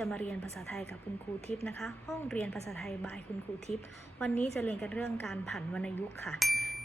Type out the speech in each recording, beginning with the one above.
จะมาเรียนภาษาไทยกับคุณครูทิพย์นะคะ ห้องเรียนภาษาไทยบายคุณครูทิพย์วันนี้จะเรียนกันเรื่องการผันวรรณยุกต์ค่ะ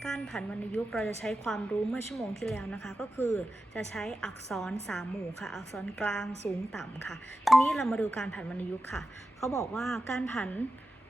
การผันวรรณยุกต์เราจะใช้ความรู้เมื่อชั่วโมงที่แล้วนะคะ ก็คือจะใช้อักษรสามหมู่ค่ะ อักษรกลางสูงต่ำค่ะ ทีนี้เรามาดูการผันวรรณยุกต์ค่ะ เขาบอกว่าการผัน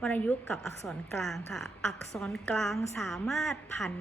วรรณยุกต์กับอักษรกลางค่ะ อักษรกลางสามารถผัน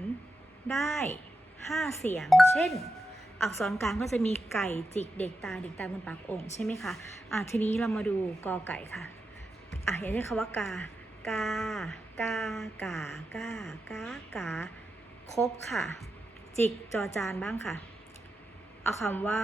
ได้ห้าเสียง เช่น อักษรกลางก็จะมีไก่จิกเด็กตายเด็กตายบนปากองค์ใช่ไหมคะอะทีนี้เรามาดูกอไก่ค่ะอะอย่างเช่นคำว่ากากากากากากากาครบค่ะ จิกจอจานบ้างค่ะ เอาคำว่า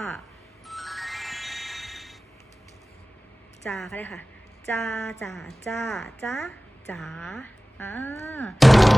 จาก็ได้ค่ะ จาจ่าจาจ้าจ๋าอ่า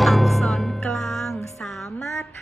อักษรกลาง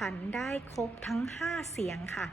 ามารถผันได้ครบทั้ง 5 เสียงค่ะ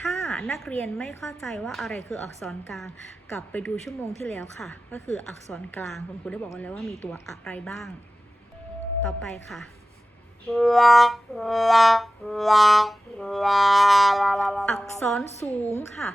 ถ้านักเรียนไม่เข้าใจว่าอะไรคืออักษรกลาง กลับไปดูชั่วโมงที่แล้วค่ะ ก็คืออักษรกลางคุณครูได้บอกไว้แล้วว่ามีตัวอะไรบ้าง ต่อไปค่ะอักษรสูงค่ะ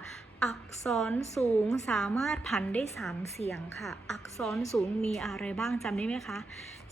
อักษรสูงสามารถผันได้3เสียงค่ะ อักษรสูงมีอะไรบ้างจำได้ไหมคะ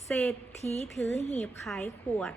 เศรษฐีถือหีบขายขวด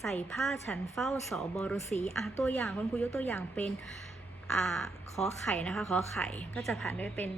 ใส่ผ้าฉันเฝ้าสอบรสีอะตัวอย่างคุณครูยกตัวอย่างเป็นอ่าขอไข่นะคะ ขอไข่ก็จะผันด้วยเป็น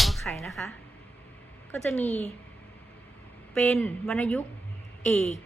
ขอไข่นะคะ ก็จะมีเป็นวรรณยุกต์เอก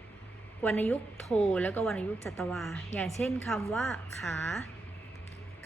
วรรณยุกต์โทแล้วก็วรรณยุกต์จัตวา อย่างเช่นคำว่าขา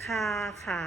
คาขา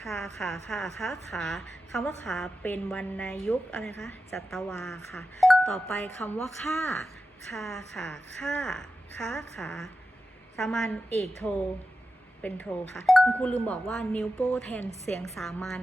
คาขาขาขาขาคำว่าขาเป็นวรรณยุกต์อะไรคะจัตวาค่ะ ต่อไปคำว่าค่า คาขาค่าค้าขาสามัญเอกโท เป็นโทค่ะ คุณครูลืมบอกว่านิ้วโป้แทนเสียงสามัญ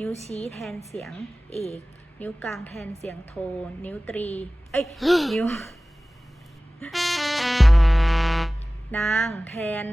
นิ้วชี้แทนเสียงเอก นิ้วกลางแทนเสียงโท นิ้วตรี เอ้ย นิ้ว นางแทน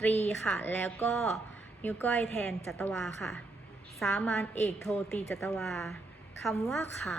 ตรีค่ะ แล้วก็นิ้วก้อยแทนจัตวาค่ะ สามัญเอกโทตีจัตวาคำว่าขา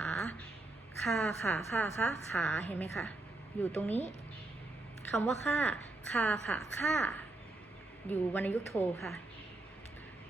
คาขาค่าคะขา เห็นไหมคะ อยู่ตรงนี้คำว่าค่าคาขาค่า อยู่วรรณยุกโทค่ะ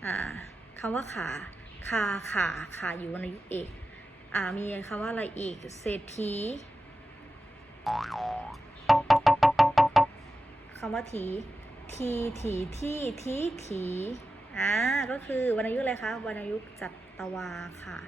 อ่าคำว่าขาคาขาขาอยู่วรรณยุกเอกอ่ามีคำว่าอะไรอีกเศรษฐีคำว่าถีทีถีที่ทีถีอ่าก็คือวรรณยุกต์อะไรคะวรรณยุกต์จัตวาค่ะ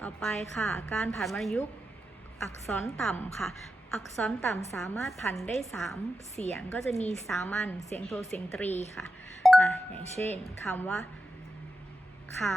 ต่อไปค่ะ การผันวรรณยุกต์อักษรต่ำค่ะ อักษรต่ำสามารถผันได้ 3 เสียงก็จะมีสามัญเสียงโทเสียงตรีค่ะอะ อย่างเช่นคำว่าคา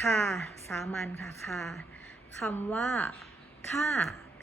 คาสามัญค่ะคาคำว่าค่า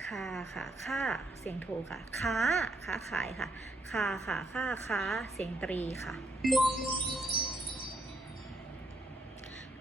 คาค่ะค่าเสียงโทค่ะค้าค้าขายค่ะคาค่ะค่าค้าเสียงตรีค่ะ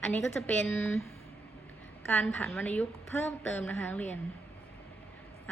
อันนี้ก็จะเป็นการผันวรรณยุกต์เพิ่มเติมนะคะเรียน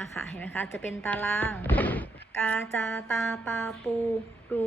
อะค่ะเห็นไหมคะจะเป็นตาราง กาจาตาปาปูดู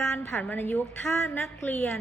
การผันวรรณยุกต์ถ้านักเรียน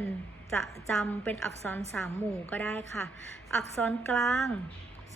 จะจำเป็นอักษรสามหมู่ก็ได้ค่ะ อักษรกลาง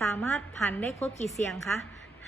สามารถผันได้ครบกี่เสียงคะ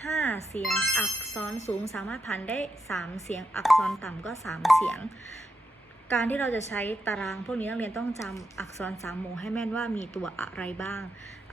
ห้าเสียงอักษรสูงสามารถผันได้สามเสียง อักษรต่ำก็สามเสียง การที่เราจะใช้ตารางพวกนี้นักเรียนต้องจำอักษรสามหมู่ให้แม่นว่ามีตัวอะไรบ้าง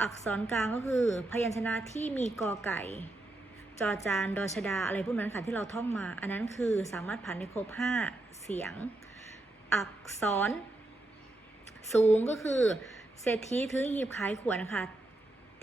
อักษรกลางก็คือ พยัญชนะที่มีกอไก่ จอจานดอชดาอะไรพวกนั้นค่ะที่เราท่องมา อันนั้นคือสามารถผ่านได้ครบ 5 เสียง อักษร สูงก็คือเศรษฐีถือหีบขายขวดนะคะ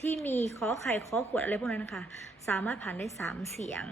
ที่มีขอไข่ขอขวดอะไรพวกนั้นนะคะสามารถผ่านได้ 3 เสียง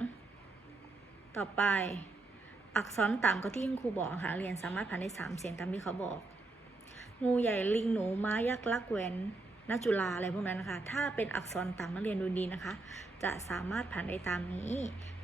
ต่อไปอักษรต่ำก็ที่ครูบอกค่ะเรียนสามารถผ่านได้ 3 เสียงตามที่เขาบอก งูใหญ่ลิงหนูม้ายักษ์ลักแหวน นจุลาอะไรพวกนั้นนะคะ ถ้าเป็นอักษรต่ำนักเรียนดูดีนะคะ จะสามารถผ่านได้ตามนี้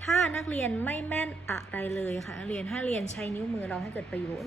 ถ้านักเรียนไม่แม่นอะไรเลยค่ะ นักเรียนให้เรียนใช้นิ้วมือเราให้เกิดประโยชน์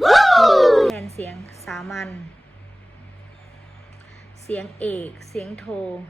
แทนเสียงสามัญ เสียงเอก เสียงโท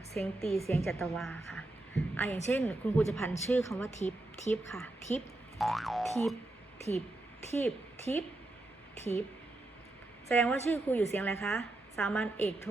เสียงตี เสียงจัตวาค่ะอะอย่างเช่น คุณครูจะพันชื่อคำว่าทิป ทิปค่ะ ทิป ทิป ทิป ทิป ทิป ทิป แสดงว่าชื่อครูอยู่เสียงอะไรคะ สามัญเอกโท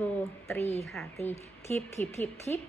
ตรีค่ะตรีทิปทิปทิปทิป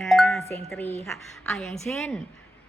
นะเสียงตรีค่ะอะอย่างเช่น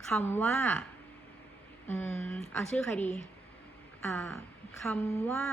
คำว่าอืมเอาชื่อใครดีอ่าคำว่า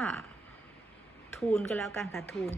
ทูลก็แล้วกันค่ะทูล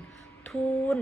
ทูล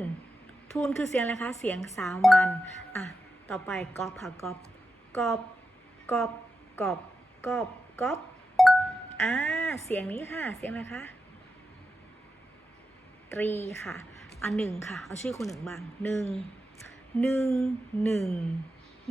ทูนคือเสียงอะไรคะเสียงสามัญอะต่อไปกอบค่ะกอบกอบกอบกอบกอบกอบอ่าเสียงนี้ค่ะเสียงอะไรคะ ตรีค่ะ อันหนึ่งค่ะ เอาชื่อคุณหนึ่งบ้างหนึ่งหนึ่งหนึ่ง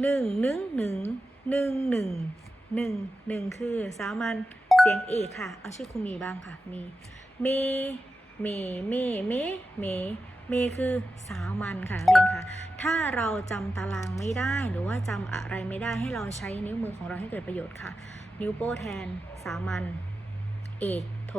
หนึ่งหนึ่งหนึ่งหนึ่งหนึ่งหนึ่งหนึ่งคือสามัญเสียงเอกค่ะ เอาชื่อคุณมีบ้างค่ะ มี เม เม เม เม เม เมคือสามัญค่ะนักเรียนค่ะ ถ้าเราจำตารางไม่ได้หรือว่าจำอะไรไม่ได้ให้เราใช้นิ้วมือของเราให้เกิดประโยชน์ค่ะ นิ้วโป้แทน สามัญ เอก โท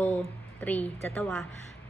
ตรี จัตวา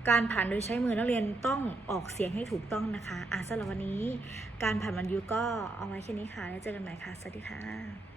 การผ่านโดยใช้มือนักเรียนต้องออกเสียงให้ถูกต้องนะคะอะสำหรับวันนี้ การผ่านวันยุก็เอาไว้แค่นี้ค่ะ แล้วเจอกันใหม่ค่ะ สวัสดีค่ะ